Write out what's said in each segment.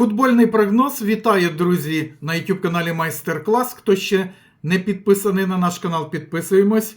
Футбольний прогноз. Вітаю, друзі, на YouTube каналі Майстер Клас. Хто ще не підписаний на наш канал, підписуємось.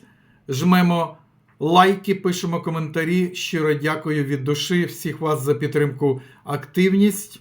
Жмемо лайки, пишемо коментарі. Щиро дякую від душі всіх вас за підтримку, активність.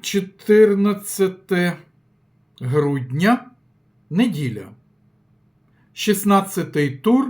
14 грудня, неділя. 16-й тур.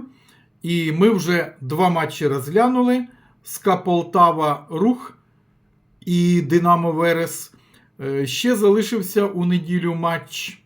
І ми вже два матчі розглянули. СКА Полтава Рух і Динамо Верес. Е, Ще залишився у неділю матч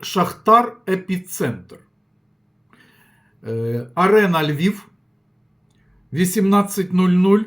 Шахтар Епіцентр. Е, Арена Львів. 18.00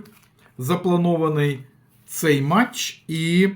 запланований цей матч. І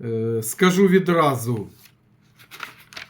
е, скажу відразу: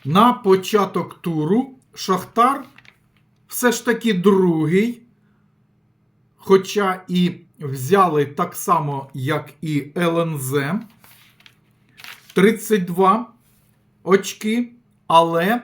на початок туру Шахтар все ж таки другий. Хоча і взяли так само, як і ЛНЗ. 32 очки, але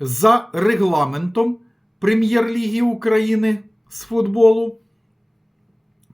за регламентом Прем'єр-ліги України з футболу,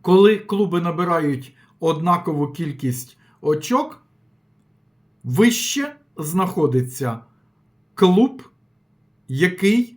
коли клуби набирають однакову кількість очок, вище знаходиться клуб, який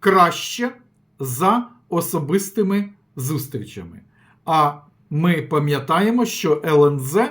краще за особистими зустрічами. А ми пам'ятаємо, що ЛНЗ е,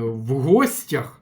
в гостях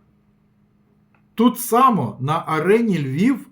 тут само на арені Львів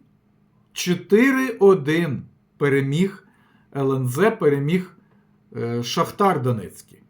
4-1 переміг ЛНЗ, переміг е, Шахтар Донецький.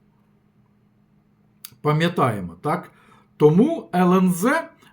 Пам'ятаємо, так? Тому ЛНЗ,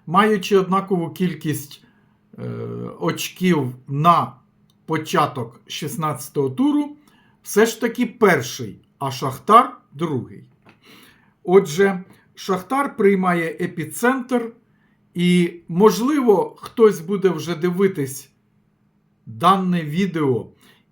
маючи однакову кількість е, очків на початок 16-го туру, все ж таки перший, а Шахтар другий. Отже, Шахтар приймає епіцентр, і, можливо, хтось буде вже дивитись дане відео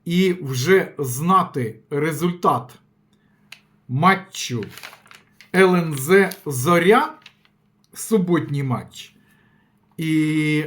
і вже знати результат матчу ЛНЗ Зоря, суботній матч. І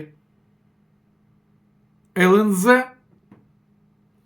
ЛНЗ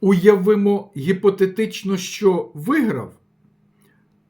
уявимо гіпотетично, що виграв,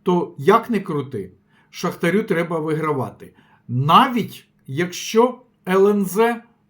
то як не крути, Шахтарю треба вигравати. Навіть якщо ЛНЗ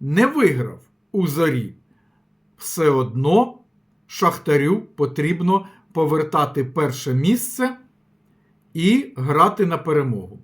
не виграв у зорі, все одно Шахтарю потрібно повертати перше місце і грати на перемогу.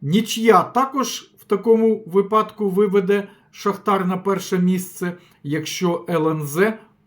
Нічия також в такому випадку виведе Шахтар на перше місце, якщо ЛНЗ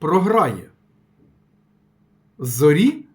програє зорі,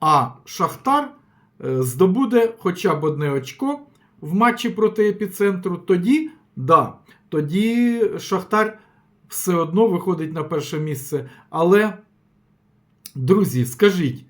а Шахтар е, здобуде хоча б одне очко в матчі проти епіцентру, тоді, да, тоді Шахтар все одно виходить на перше місце. Але, друзі, скажіть,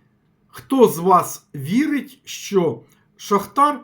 хто з вас вірить, що Шахтар,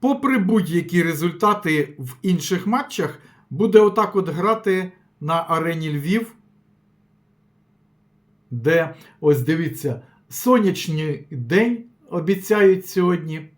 попри будь-які результати в інших матчах, буде отак от грати на арені Львів? Де ось дивіться, сонячний день обіцяють сьогодні.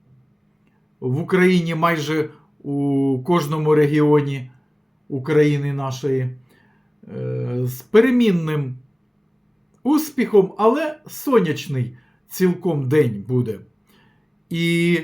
В Україні майже у кожному регіоні України нашої е, з перемінним успіхом, але сонячний цілком день буде. І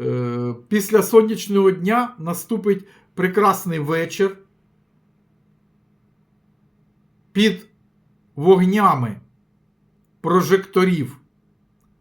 е, після сонячного дня наступить прекрасний вечір під вогнями прожекторів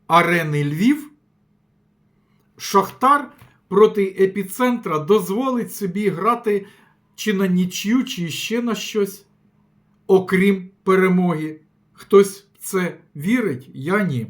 арени Львів, Шахтар проти епіцентра дозволить собі грати чи на нічю, чи ще на щось, окрім перемоги. Хтось в це вірить? Я ні.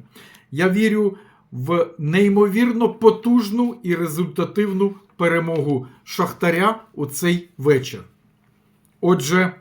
Я вірю в неймовірно потужну і результативну перемогу Шахтаря у цей вечір. Отже,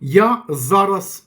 я зараз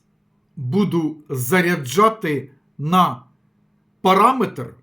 буду заряджати на параметр,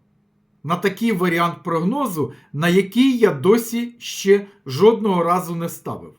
на такий варіант прогнозу, на який я досі ще жодного разу не ставив.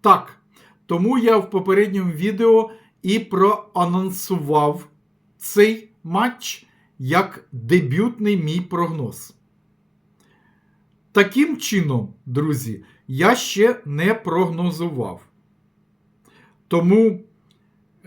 Так, тому я в попередньому відео і проанонсував цей матч як дебютний мій прогноз. Таким чином, друзі, я ще не прогнозував. Тому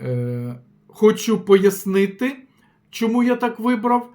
Е, хочу пояснити, чому я так вибрав.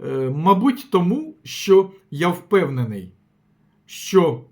Е, Мабуть, тому, що я впевнений, що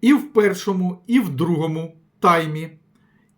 і в першому, і в другому таймі,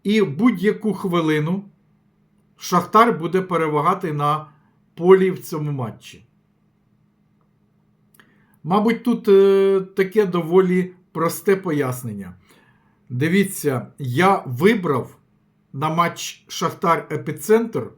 і будь-яку хвилину Шахтар буде перевагати на полі в цьому матчі. Мабуть, тут е, таке доволі просте пояснення. Дивіться, я вибрав на матч Шахтар Епіцентр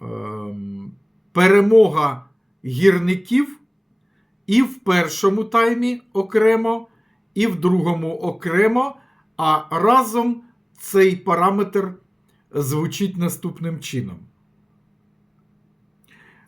ем, перемога гірників і в першому таймі окремо, і в другому окремо, а разом цей параметр звучить наступним чином.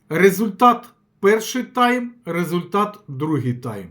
Результат перший тайм, результат другий тайм.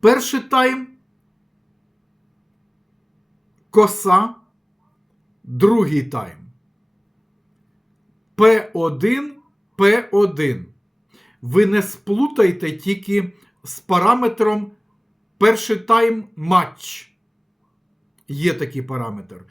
Перший тайм коса, другий тайм. П1, П1. Ви не сплутайте тільки з параметром перший тайм матч. Є такий параметр.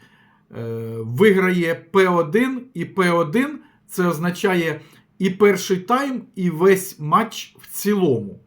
Е, Виграє П1 і П1 це означає і перший тайм, і весь матч в цілому.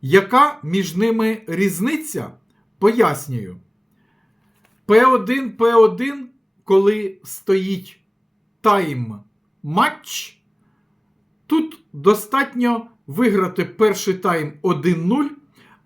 Яка між ними різниця? Пояснюю. П1, П1, коли стоїть тайм матч, тут достатньо виграти перший тайм 1-0,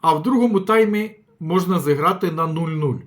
а в другому таймі можна зіграти на 0-0.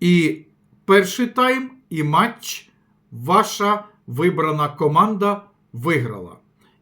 І перший тайм і матч ваша вибрана команда виграла.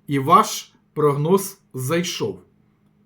І ваш прогноз зайшов.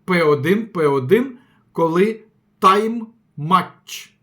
П1, П1, коли тайм матч.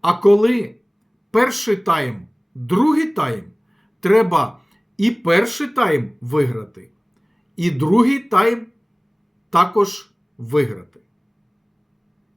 А коли перший тайм, другий тайм, треба і перший тайм виграти, і другий тайм також виграти.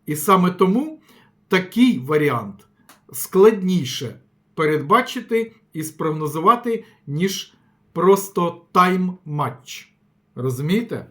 І саме тому такий варіант складніше передбачити і спрогнозувати, ніж просто тайм-матч. Розумієте?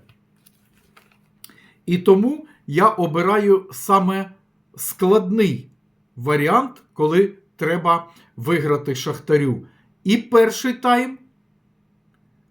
І тому я обираю саме складний варіант, коли треба виграти Шахтарю і перший тайм,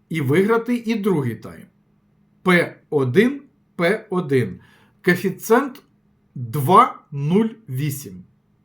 і виграти і другий тайм. П1, П1. Коефіцієнт 2,08.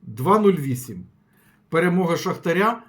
2,08. Перемога Шахтаря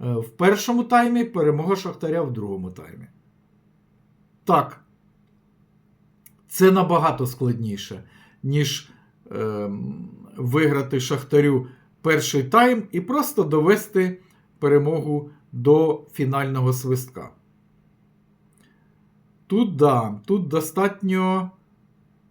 е, в першому таймі, перемога Шахтаря в другому таймі. Так. Це набагато складніше, ніж е, виграти Шахтарю перший тайм і просто довести перемогу до фінального свистка. Тут да, тут достатньо.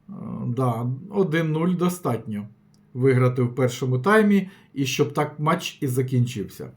е, Да, 1-0 достатньо виграти в першому таймі, і щоб так матч і закінчився.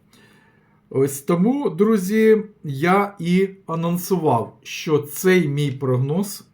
Ось тому, друзі, я і анонсував, що цей мій прогноз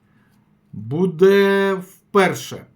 буде вперше.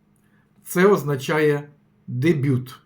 Це означає дебют.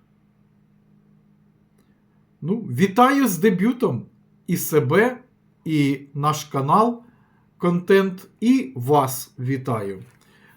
Ну, вітаю з дебютом і себе, і наш канал контент, і вас вітаю.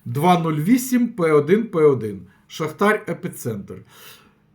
208 П1 П1. Шахтар Епіцентр.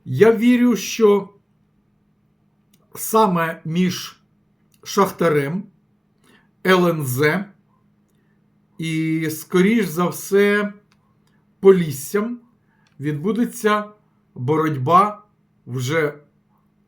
Я вірю, що саме між Шахтарем, ЛНЗ і, скоріш за все, Поліссям відбудеться боротьба вже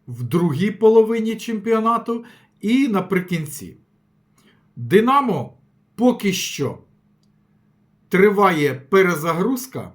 в другій половині чемпіонату і наприкінці. Динамо поки що триває перезагрузка,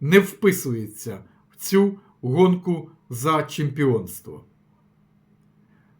не вписується в цю гонку за чемпіонство.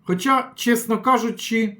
Хоча, чесно кажучи,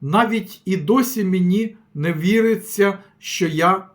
навіть і досі мені не віриться, що я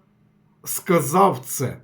сказав це,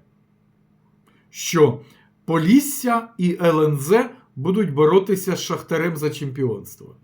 що Полісся і ЛНЗ будуть боротися з Шахтарем за чемпіонство.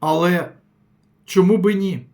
Але чому би ні?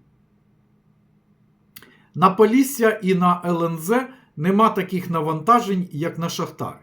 На Полісся і на ЛНЗ нема таких навантажень, як на Шахтар.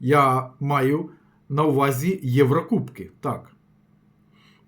Я маю на увазі Єврокубки. Так.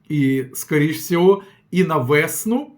І, скоріш всього, і на весну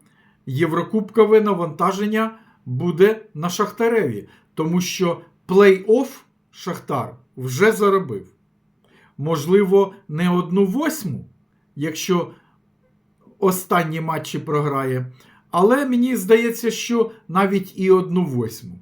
Єврокубкове навантаження буде на Шахтареві, тому що плей-офф Шахтар вже заробив. Можливо, не одну восьму, якщо останні матчі програє. Але мені здається, що навіть і одну восьму.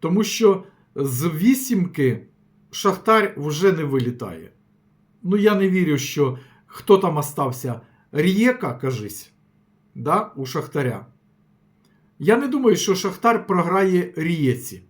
Тому що з вісімки Шахтар вже не вилітає. Ну, я не вірю, що хто там остався. Рієка, кажись, да, у Шахтаря. Я не думаю, що Шахтар програє Рієці.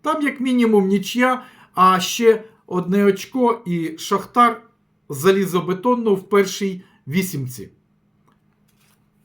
Там, як мінімум, нічия, а ще одне очко і Шахтар залізобетонно в першій вісімці.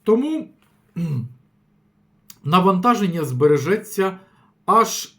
Тому навантаження збережеться аж,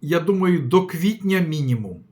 я думаю, до квітня мінімум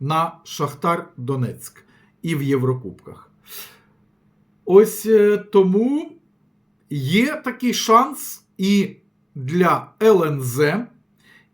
на Шахтар Донецьк і в Єврокубках. Ось е, тому є такий шанс і для ЛНЗ,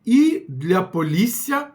і для Полісся.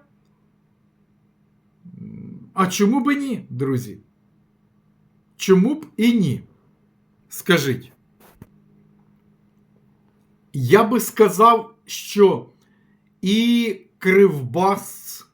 А чому б і ні, друзі? Чому б і ні? Скажіть. Я би сказав, що і Кривбас,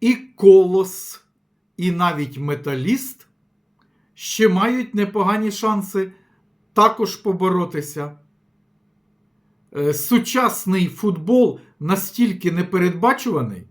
і Колос, і навіть Металіст ще мають непогані шанси також поборотися. Е, Сучасний футбол настільки непередбачуваний,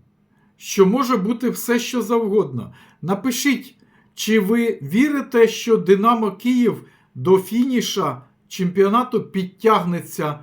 що може бути все, що завгодно. Напишіть, чи ви вірите, що Динамо Київ до фініша чемпіонату підтягнеться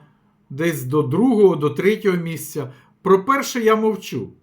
десь до другого, до третього місця. Про перше я мовчу.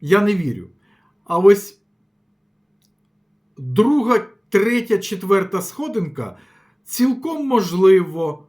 Я не вірю. А ось друга, третя, четверта сходинка цілком можливо,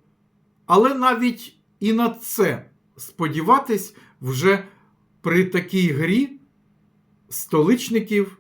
але навіть і на це сподіватись вже при такій грі столичників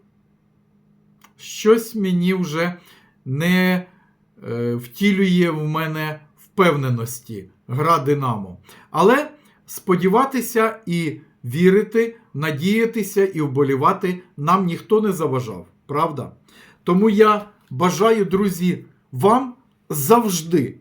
щось мені вже не е, втілює в мене впевненості гра Динамо. Але сподіватися і вірити, надіятися і вболівати нам ніхто не заважав, правда? Тому я бажаю, друзі, вам завжди,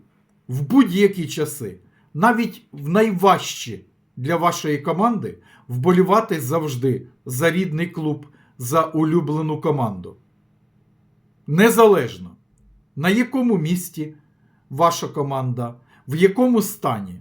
в будь-які часи, навіть в найважчі для вашої команди, вболівати завжди за рідний клуб, за улюблену команду. Незалежно, на якому місті ваша команда, в якому стані,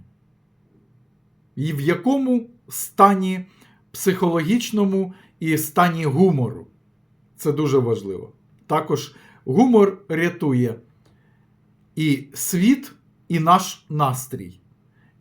і в якому стані психологічному і стані гумору. Це дуже важливо. Також гумор рятує і світ, і наш настрій.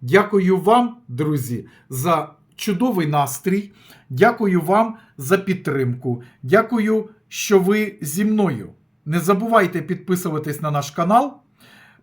Дякую вам, друзі, за чудовий настрій. Дякую вам за підтримку. Дякую, що ви зі мною. Не забувайте підписуватись на наш канал.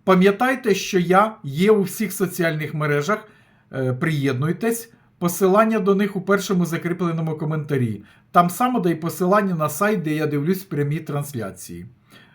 Пам'ятайте, що я є у всіх соціальних мережах. Е, Приєднуйтесь. Посилання до них у першому закріпленому коментарі. Там само дай посилання на сайт, де я дивлюсь прямі трансляції.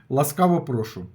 Ласкаво прошу.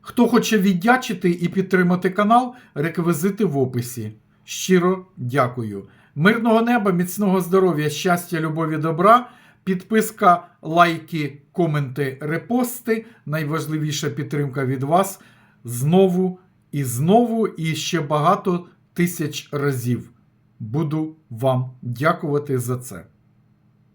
Хто хоче віддячити і підтримати канал, реквізити в описі. Щиро дякую. Мирного неба, міцного здоров'я, щастя, любові, добра. Підписка, лайки, коменти, репости. Найважливіша підтримка від вас. Знову і знову, і ще багато тисяч разів. Буду вам дякувати за це.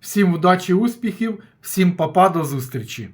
Всім удачі, успіхів, всім папа, до зустрічі!